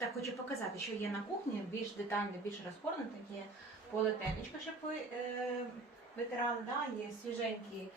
Так, хочу показати, що є на кухні, більш детально, більш розгорнуто, є полотенечко, щоб ви е, витирали, да? є свіженькі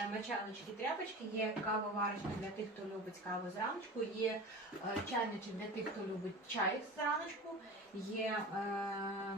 е, мочалочки, тряпочки, є кавоварочка для тих, хто любить каву зраночку, є е, чайничок для тих, хто любить чай зраночку, є е,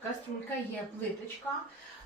каструлька, є плиточка,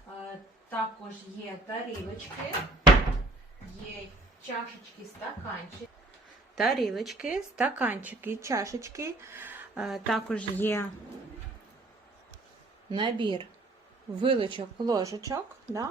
е, також є тарілочки, є чашечки, стаканчики. Тарілочки, стаканчики, чашечки. Е, Також є набір вилочок, ложечок, да?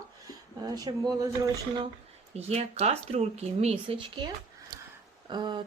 е, щоб було зручно. Є каструльки, місочки, е,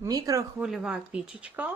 мікрохвильова пічечка.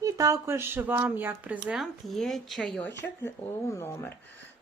І також вам, як презент, є чайочок у номер.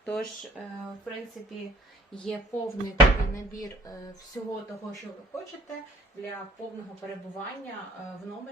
Тож, е, в принципі, є повний такий набір е, всього того, що ви хочете для повного перебування е, в номері.